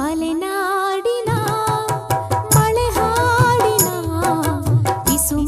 ಮಲೆನಾಡಿನ ಮಳೆ ಹಾಡಿನ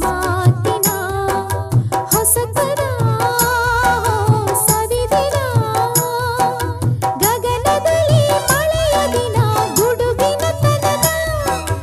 ಮಾತಿನ ಹೊಸತನ ಸವಿದಿನ ಗಗನದಲ್ಲಿ ಮಳೆಯ ದಿನ ಗುಡುಗಿನ ತನನ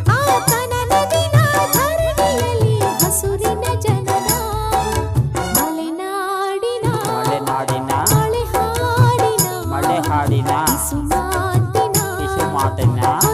ಆ ದಿನ ಧರಣಿಯಲ್ಲಿ ಹಸುರಿನ ಜನನ. ಮಲೆನಾಡಿನ ಮಳೆ ಹಾಡಿನ ಮಳೆ ಹಾಡಿನ ಮಾತಿನ ಕಿಸು ಮಾತಿನ